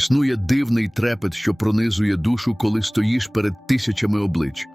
Існує дивний трепет, що пронизує душу, коли стоїш перед тисячами облич.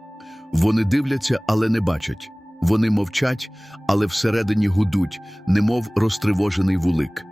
Вони дивляться, але не бачать. Вони мовчать, але всередині гудуть, немов розтривожений вулик.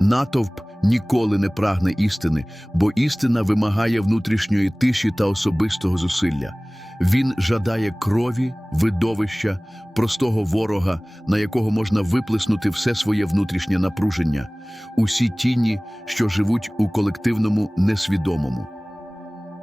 Натовп ніколи не прагне істини, бо істина вимагає внутрішньої тиші та особистого зусилля. Він жадає крові, видовища, простого ворога, на якого можна виплеснути все своє внутрішнє напруження, усі тіні, що живуть у колективному несвідомому.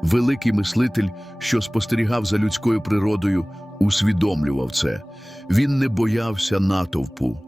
Великий мислитель, що спостерігав за людською природою, усвідомлював це. Він не боявся натовпу.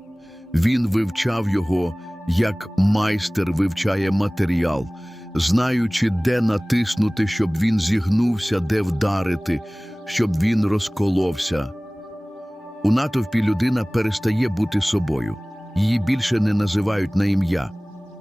Він вивчав його, як майстер вивчає матеріал, знаючи, де натиснути, щоб він зігнувся, де вдарити, щоб він розколовся. У натовпі людина перестає бути собою. Її більше не називають на ім'я.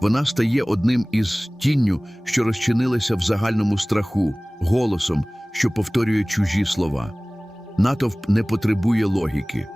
Вона стає одним із тінню, що розчинилися в загальному страху, голосом, що повторює чужі слова. Натовп не потребує логіки.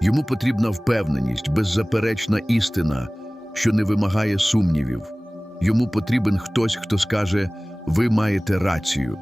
Йому потрібна впевненість, беззаперечна істина, що не вимагає сумнівів. Йому потрібен хтось, хто скаже Ви маєте рацію,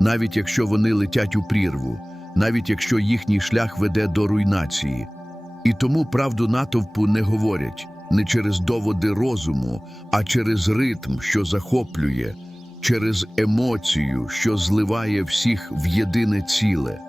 навіть якщо вони летять у прірву, навіть якщо їхній шлях веде до руйнації. І тому правду натовпу не говорять не через доводи розуму, а через ритм, що захоплює, через емоцію, що зливає всіх в єдине ціле,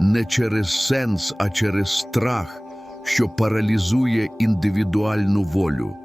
не через сенс, а через страх, що паралізує індивідуальну волю.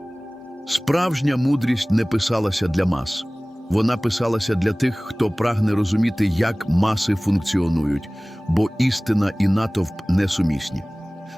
Справжня мудрість не писалася для мас. Вона писалася для тих, хто прагне розуміти, як маси функціонують, бо істина і натовп несумісні.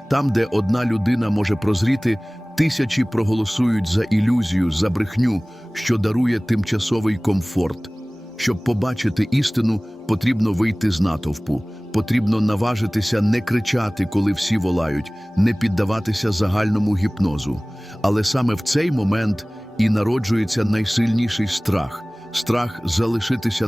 Там, де одна людина може прозріти, тисячі проголосують за ілюзію, за брехню, що дарує тимчасовий комфорт. Щоб побачити істину, потрібно вийти з натовпу, потрібно наважитися не кричати, коли всі волають, не піддаватися загальному гіпнозу. Але саме в цей момент і народжується найсильніший страх страх залишитися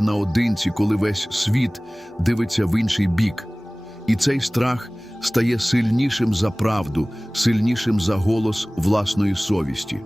наодинці, коли весь світ дивиться в інший бік. І цей страх стає сильнішим за правду, сильнішим за голос власної совісті.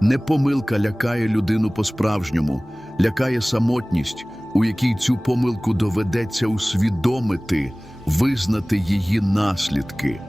Не помилка лякає людину по-справжньому, лякає самотність, у якій цю помилку доведеться усвідомити, визнати її наслідки.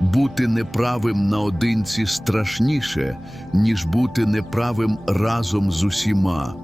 Бути неправим наодинці страшніше, ніж бути неправим разом з усіма.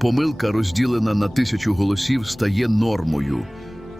Помилка, розділена на тисячу голосів, стає нормою.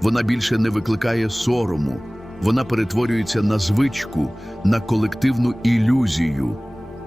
Вона більше не викликає сорому, вона перетворюється на звичку, на колективну ілюзію.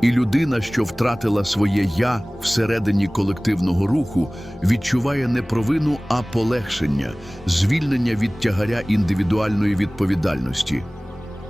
І людина, що втратила своє я всередині колективного руху, відчуває не провину, а полегшення, звільнення від тягаря індивідуальної відповідальності.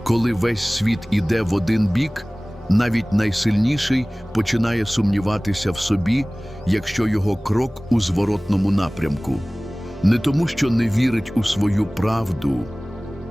Коли весь світ іде в один бік, навіть найсильніший починає сумніватися в собі, якщо його крок у зворотному напрямку. Не тому, що не вірить у свою правду,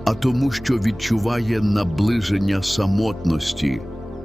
а тому, що відчуває наближення самотності,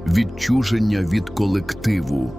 відчуження від колективу.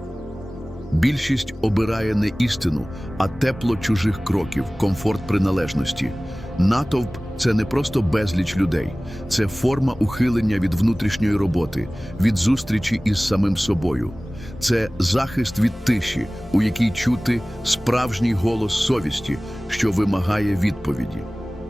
Більшість обирає не істину, а тепло чужих кроків, комфорт приналежності. Натовп це не просто безліч людей, це форма ухилення від внутрішньої роботи, від зустрічі із самим собою. Це захист від тиші, у якій чути справжній голос совісті, що вимагає відповіді.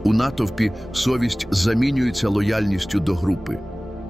У натовпі совість замінюється лояльністю до групи,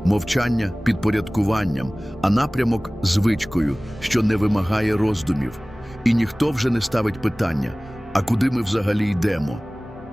мовчання підпорядкуванням, а напрямок звичкою, що не вимагає роздумів. І ніхто вже не ставить питання, а куди ми взагалі йдемо?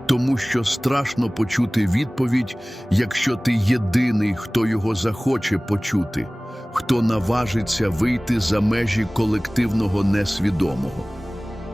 Тому що страшно почути відповідь, якщо ти єдиний, хто його захоче почути, хто наважиться вийти за межі колективного несвідомого.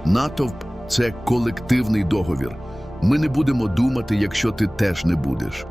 Натовп це колективний договір. Ми не будемо думати, якщо ти теж не будеш.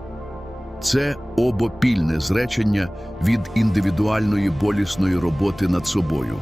Це обопільне зречення від індивідуальної болісної роботи над собою.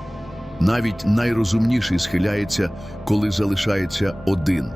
Навіть найрозумніший схиляється, коли залишається один.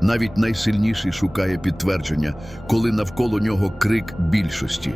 Навіть найсильніший шукає підтвердження, коли навколо нього крик більшості.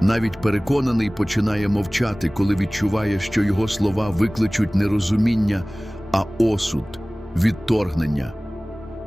Навіть переконаний починає мовчати, коли відчуває, що його слова викличуть не розуміння, а осуд, відторгнення.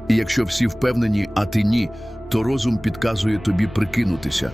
І якщо всі впевнені, а ти ні, то розум підказує тобі прикинутися.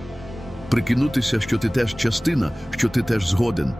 Прикинутися, що ти теж частина, що ти теж згоден.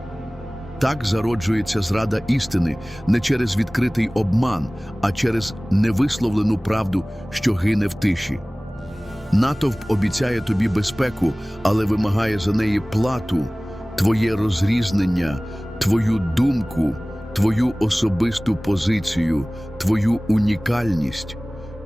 Так зароджується зрада істини не через відкритий обман, а через невисловлену правду, що гине в тиші. Натовп обіцяє тобі безпеку, але вимагає за неї плату, твоє розрізнення, твою думку, твою особисту позицію, твою унікальність.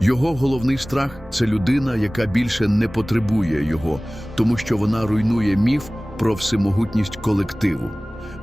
Його головний страх це людина, яка більше не потребує його, тому що вона руйнує міф про всемогутність колективу.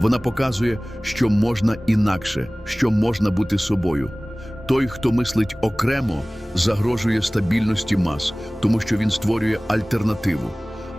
Вона показує, що можна інакше, що можна бути собою. Той, хто мислить окремо, загрожує стабільності мас, тому що він створює альтернативу.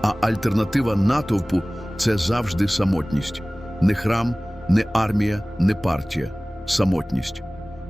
А альтернатива натовпу це завжди самотність. Не храм, не армія, не партія. Самотність.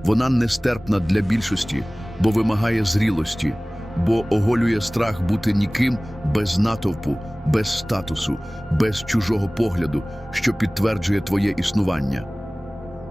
Вона нестерпна для більшості, бо вимагає зрілості, бо оголює страх бути ніким без натовпу, без статусу, без чужого погляду, що підтверджує твоє існування.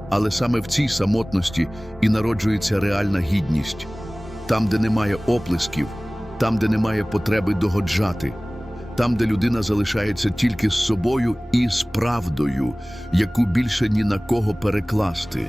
Але саме в цій самотності і народжується реальна гідність. Там, де немає оплесків, там, де немає потреби догоджати, там, де людина залишається тільки з собою і з правдою, яку більше ні на кого перекласти.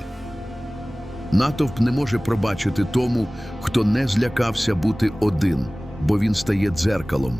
Натовп не може пробачити тому, хто не злякався бути один, бо він стає дзеркалом.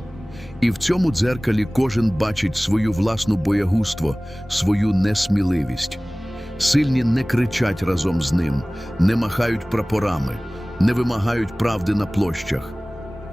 І в цьому дзеркалі кожен бачить свою власну боягузтво, свою несміливість. Сильні не кричать разом з ним, не махають прапорами, не вимагають правди на площах.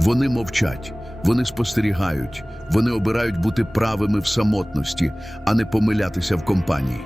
Вони мовчать, вони спостерігають, вони обирають бути правими в самотності, а не помилятися в компанії.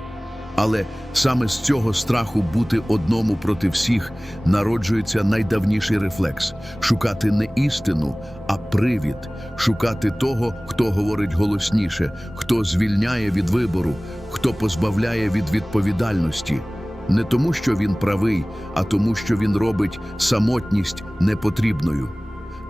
Але саме з цього страху бути одному проти всіх народжується найдавніший рефлекс шукати не істину, а привід, шукати того, хто говорить голосніше, хто звільняє від вибору, хто позбавляє від відповідальності. Не тому, що він правий, а тому, що він робить самотність непотрібною.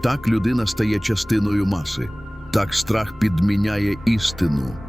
Так людина стає частиною маси, так страх підміняє істину.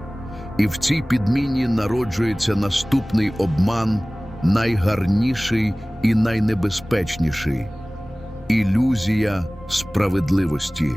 І в цій підміні народжується наступний обман, найгарніший і найнебезпечніший ілюзія справедливості.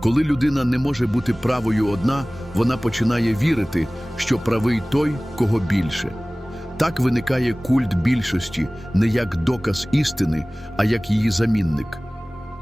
Коли людина не може бути правою одна, вона починає вірити, що правий той, кого більше. Так виникає культ більшості не як доказ істини, а як її замінник.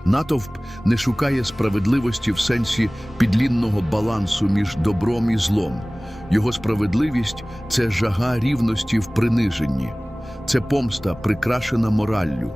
Натовп не шукає справедливості в сенсі підлінного балансу між добром і злом. Його справедливість це жага рівності в приниженні, це помста, прикрашена мораллю,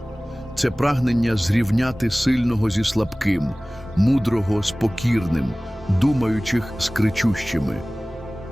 це прагнення зрівняти сильного зі слабким, мудрого з покірним, думаючих з кричущими.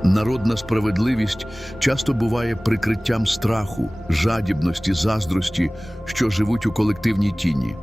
Народна справедливість часто буває прикриттям страху, жадібності, заздрості, що живуть у колективній тіні.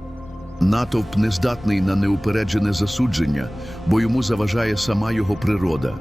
Натовп не здатний на неупереджене засудження, бо йому заважає сама його природа.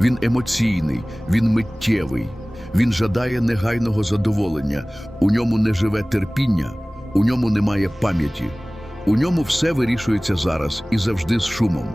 Він емоційний, він миттєвий, він жадає негайного задоволення, у ньому не живе терпіння, у ньому немає пам'яті, у ньому все вирішується зараз і завжди з шумом.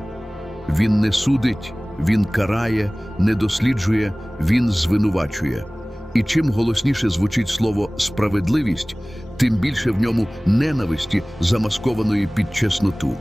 Він не судить, він карає, не досліджує, він звинувачує. І чим голосніше звучить слово справедливість, тим більше в ньому ненависті, замаскованої під чесноту.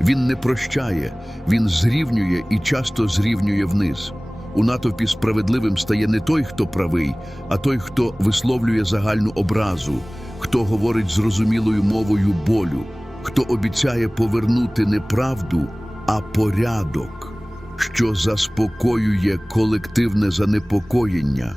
Він не прощає, він зрівнює і часто зрівнює вниз. У натовпі справедливим стає не той, хто правий, а той, хто висловлює загальну образу, хто говорить зрозумілою мовою болю, хто обіцяє повернути не правду, а порядок, що заспокоює колективне занепокоєння.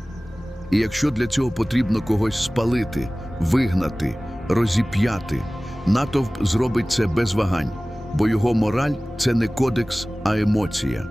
І якщо для цього потрібно когось спалити, вигнати, розіп'яти, натовп зробить це без вагань, бо його мораль це не кодекс, а емоція.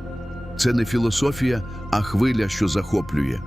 Це не філософія, а хвиля, що захоплює.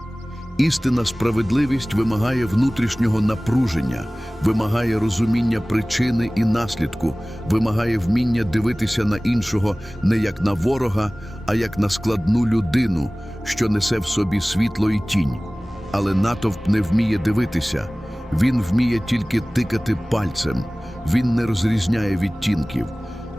Істинна справедливість вимагає внутрішнього напруження, вимагає розуміння причини і наслідку, вимагає вміння дивитися на іншого не як на ворога, а як на складну людину, що несе в собі світло і тінь. Але натовп не вміє дивитися, він вміє тільки тикати пальцем, він не розрізняє відтінків,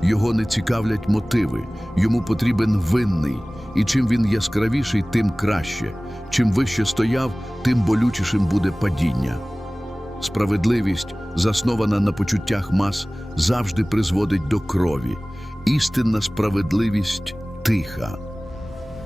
його не цікавлять мотиви, йому потрібен винний, і чим він яскравіший, тим краще. Чим вище стояв, тим болючішим буде падіння. Справедливість, заснована на почуттях мас, завжди призводить до крові. Істинна справедливість тиха.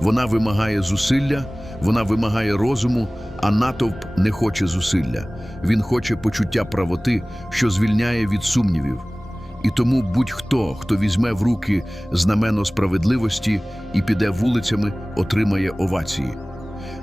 Вона вимагає зусилля, Вона вимагає розуму, а натовп не хоче зусилля. Він хоче почуття правоти, що звільняє від сумнівів. І тому будь-хто, хто візьме в руки знамено справедливості і піде вулицями, отримає овації.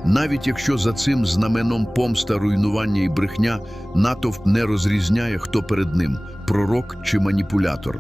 Навіть якщо за цим знаменом помста, руйнування і брехня натовп не розрізняє, хто перед ним пророк чи маніпулятор.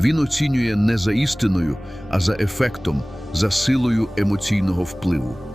Він оцінює не за істиною, а за ефектом, за силою емоційного впливу.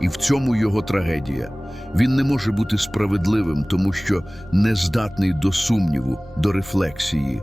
І в цьому його трагедія. Він не може бути справедливим, тому що не здатний до сумніву, до рефлексії.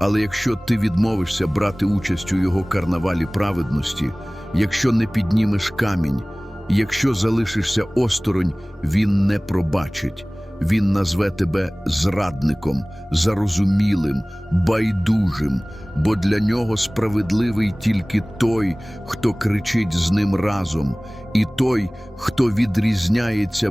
Але якщо ти відмовишся брати участь у його карнавалі праведності, якщо не піднімеш камінь, якщо залишишся осторонь, він не пробачить. Він назве тебе зрадником, зарозумілим, байдужим, бо для нього справедливий тільки той, хто кричить з ним разом, і той, хто відрізняється,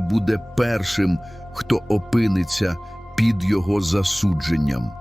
буде першим, хто опиниться під його засудженням.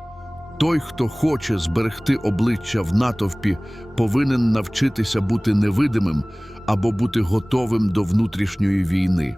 Той, хто хоче зберегти обличчя в натовпі, повинен навчитися бути невидимим або бути готовим до внутрішньої війни,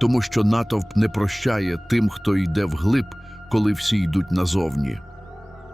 тому що натовп не прощає тим, хто йде вглиб, коли всі йдуть назовні.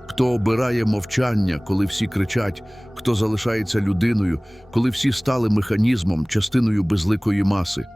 Хто обирає мовчання, коли всі кричать, хто залишається людиною, коли всі стали механізмом, частиною безликої маси.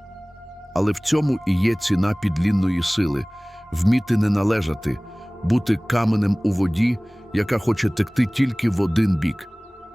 Але в цьому і є ціна підлінної сили вміти не належати, бути каменем у воді, яка хоче текти тільки в один бік.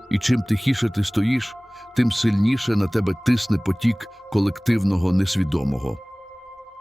І чим тихіше ти стоїш, тим сильніше на тебе тисне потік колективного несвідомого.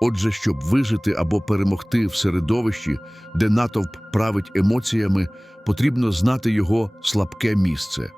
Отже, щоб вижити або перемогти в середовищі, де натовп править емоціями, потрібно знати його слабке місце.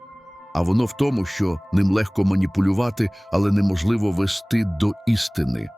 А воно в тому, що ним легко маніпулювати, але неможливо вести до істини.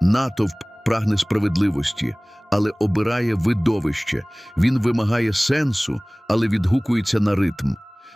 Натовп прагне справедливості, але обирає видовище. Він вимагає сенсу, але відгукується на ритм.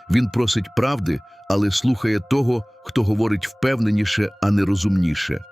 Він просить правди, але слухає того, хто говорить впевненіше, а не розумніше.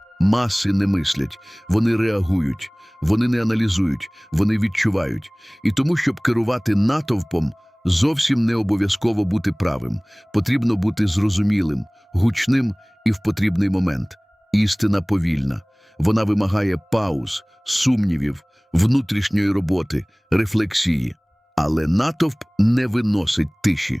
Маси не мислять, вони реагують, вони не аналізують, вони відчувають. І тому, щоб керувати натовпом, зовсім не обов'язково бути правим. Потрібно бути зрозумілим, гучним і в потрібний момент. Істина повільна. Вона вимагає пауз, сумнівів, внутрішньої роботи, рефлексії. Але натовп не виносить тиші.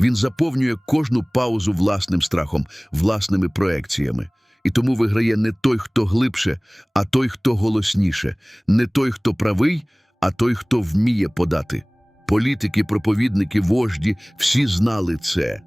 Він заповнює кожну паузу власним страхом, власними проекціями. І тому виграє не той, хто глибше, а той, хто голосніше, не той, хто правий, а той, хто вміє подати. Політики, проповідники, вожді всі знали це.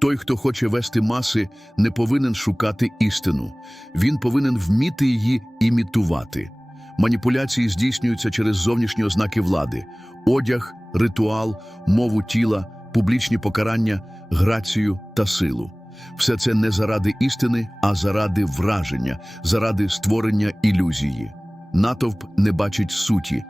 Той, хто хоче вести маси, не повинен шукати істину. Він повинен вміти її імітувати. Маніпуляції здійснюються через зовнішні ознаки влади: одяг, ритуал, мову тіла, публічні покарання, грацію та силу. Все це не заради істини, а заради враження, заради створення ілюзії. Натовп не бачить суті,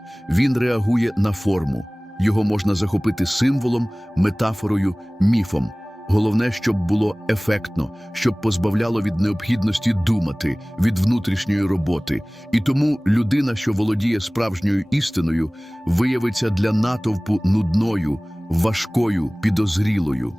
він реагує на форму. Його можна захопити символом, метафорою, міфом. Головне, щоб було ефектно, щоб позбавляло від необхідності думати, від внутрішньої роботи. І тому людина, що володіє справжньою істиною, виявиться для натовпу нудною, важкою, підозрілою.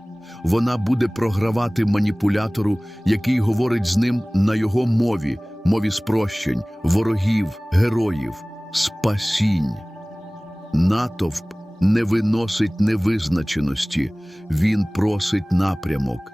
Вона буде програвати маніпулятору, який говорить з ним на його мові, мові спрощень, ворогів, героїв, спасінь. Натовп не виносить невизначеності, він просить напрямок.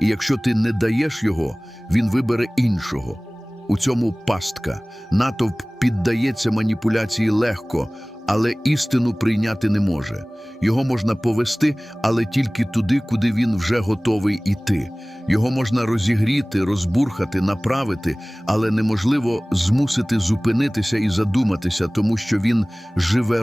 І якщо ти не даєш його, він вибере іншого. У цьому пастка. Натовп піддається маніпуляції легко, але істину прийняти не може. Його можна повести, але тільки туди, куди він вже готовий іти. Його можна розігріти, розбурхати, направити, але неможливо змусити зупинитися і задуматися, тому що він живе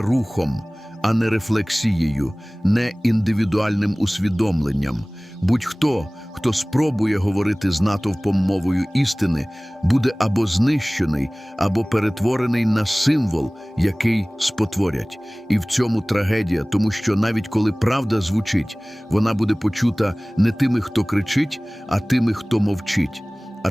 рухом, а не рефлексією, не індивідуальним усвідомленням. Будь-хто, хто спробує говорити з натовпом мовою істини, буде або знищений, або перетворений на символ, який спотворять. І в цьому трагедія, тому що навіть коли правда звучить, вона буде почута не тими, хто кричить, а тими, хто мовчить. А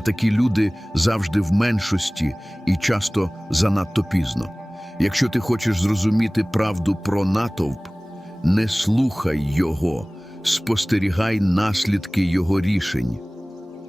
такі люди завжди в меншості і часто занадто пізно. Якщо ти хочеш зрозуміти правду про натовп, не слухай його, спостерігай наслідки його рішень.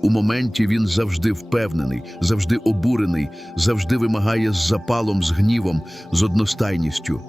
У моменті він завжди впевнений, завжди обурений, завжди вимагає з запалом, з гнівом, з одностайністю.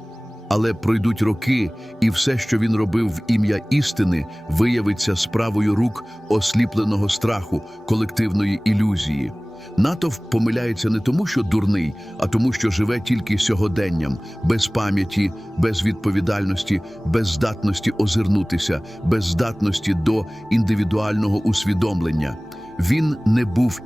Але пройдуть роки, і все, що він робив в ім'я істини, виявиться справою рук осліпленого страху, колективної ілюзії. Натовп помиляється не тому, що дурний, а тому, що живе тільки сьогоденням, без пам'яті, без відповідальності, без здатності озирнутися, без здатності до індивідуального усвідомлення. Він не був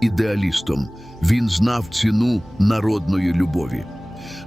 ідеалістом, він знав ціну народної любові.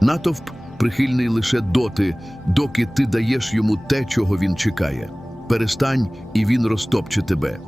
Натовп прихильний лише доти, доки ти даєш йому те, чого він чекає. Перестань, і він розтопче тебе.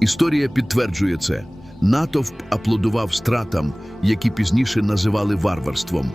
Історія підтверджує це. Натовп аплодував стратам, які пізніше називали варварством.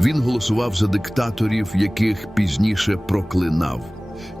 Він голосував за диктаторів, яких пізніше проклинав.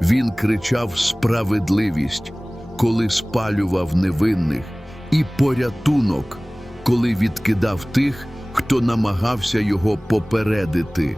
Він кричав справедливість, коли спалював невинних, і порятунок, коли відкидав тих, хто намагався його попередити.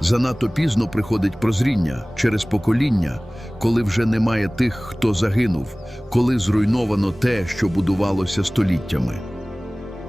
Занадто пізно приходить прозріння через покоління, коли вже немає тих, хто загинув, коли зруйновано те, що будувалося століттями.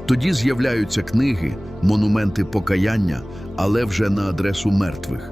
Тоді з'являються книги, монументи покаяння, але вже на адресу мертвих.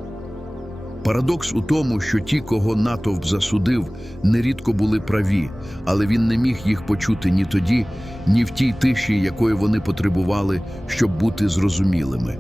Парадокс у тому, що ті, кого натовп засудив, нерідко були праві, але він не міг їх почути ні тоді, ні в тій тиші, якої вони потребували, щоб бути зрозумілими.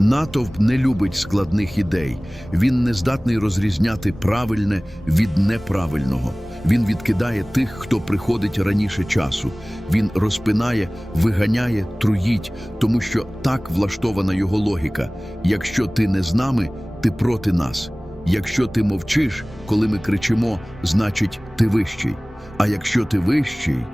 Натовп не любить складних ідей. Він не здатний розрізняти правильне від неправильного. Він відкидає тих, хто приходить раніше часу. Він розпинає, виганяє, труїть, тому що так влаштована його логіка. Якщо ти не з нами, ти проти нас. Якщо ти мовчиш, коли ми кричимо, значить ти вищий. А якщо ти вищий,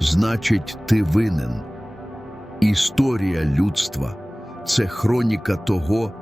значить ти винен. Історія людства це хроніка того,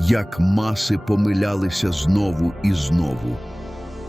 як маси помилялися знову і знову.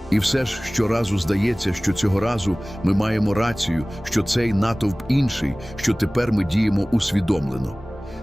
І все ж щоразу здається, що цього разу ми маємо рацію, що цей натовп інший, що тепер ми діємо усвідомлено.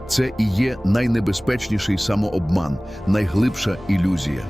Це і є найнебезпечніший самообман, найглибша ілюзія.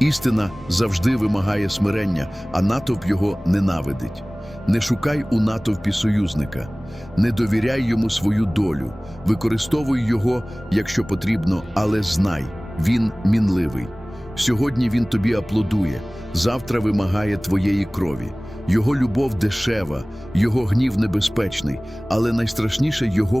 Істина завжди вимагає смирення, а натовп його ненавидить. Не шукай у натовпі союзника, не довіряй йому свою долю, використовуй його, якщо потрібно, але знай, він мінливий. Сьогодні він тобі аплодує, завтра вимагає твоєї крові. Його любов дешева, його гнів небезпечний, але найстрашніше його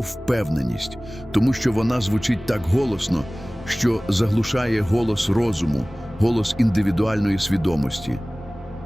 впевненість, тому що вона звучить так голосно, що заглушає голос розуму, голос індивідуальної свідомості.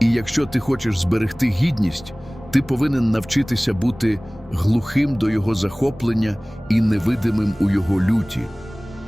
І якщо ти хочеш зберегти гідність, ти повинен навчитися бути глухим до його захоплення і невидимим у його люті,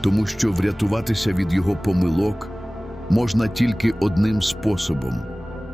тому що врятуватися від його помилок можна тільки одним способом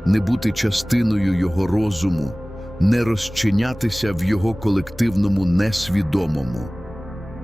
не бути частиною його розуму, не розчинятися в його колективному несвідомому.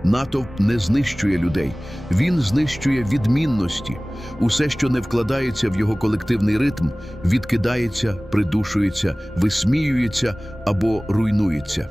Натовп не знищує людей, він знищує відмінності. Усе, що не вкладається в його колективний ритм, відкидається, придушується, висміюється або руйнується.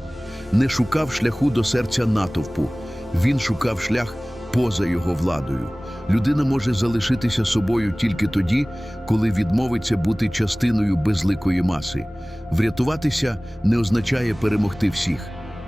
Не шукав шляху до серця натовпу, він шукав шлях поза його владою. Людина може залишитися собою тільки тоді, коли відмовиться бути частиною безликої маси. Врятуватися не означає перемогти всіх.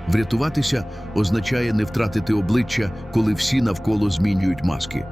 Врятуватися означає не втратити обличчя, коли всі навколо змінюють маски.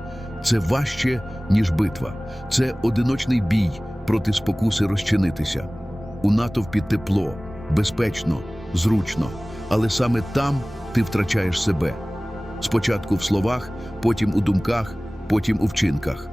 Це важче, ніж битва. Це одиночний бій проти спокуси розчинитися. У натовпі тепло, безпечно, зручно, але саме там ти втрачаєш себе. Спочатку в словах, потім у думках, потім у вчинках.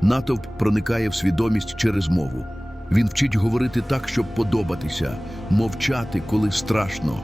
Натовп проникає в свідомість через мову. Він вчить говорити так, щоб подобатися, мовчати, коли страшно,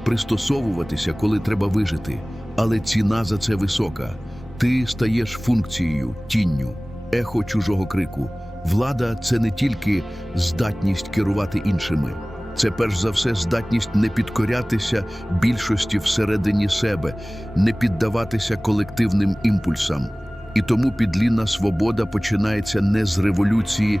пристосовуватися, коли треба вижити. Але ціна за це висока. Ти стаєш функцією, тінню, ехо чужого крику. Влада це не тільки здатність керувати іншими, це перш за все здатність не підкорятися більшості всередині себе, не піддаватися колективним імпульсам. І тому підлінна свобода починається не з революції,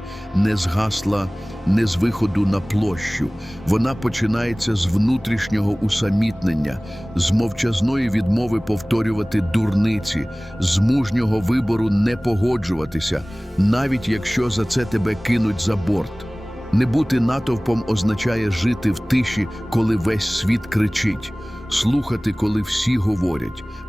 не з гасла, не з виходу на площу. Вона починається з внутрішнього усамітнення, з мовчазної відмови повторювати дурниці, з мужнього вибору не погоджуватися, навіть якщо за це тебе кинуть за борт. Не бути натовпом означає жити в тиші, коли весь світ кричить, слухати, коли всі говорять,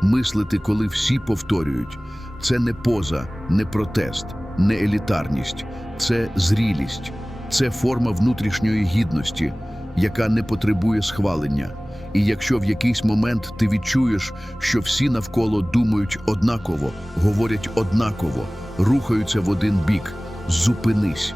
мислити, коли всі повторюють. Це не поза, не протест, не елітарність, це зрілість, це форма внутрішньої гідності, яка не потребує схвалення. І якщо в якийсь момент ти відчуєш, що всі навколо думають однаково, говорять однаково, рухаються в один бік, зупинись.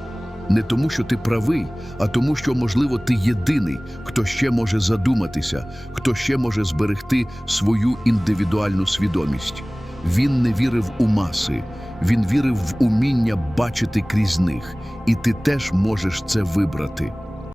Не тому, що ти правий, а тому, що, можливо, ти єдиний, хто ще може задуматися, хто ще може зберегти свою індивідуальну свідомість. Він не вірив у маси, він вірив в уміння бачити крізь них, і ти теж можеш це вибрати.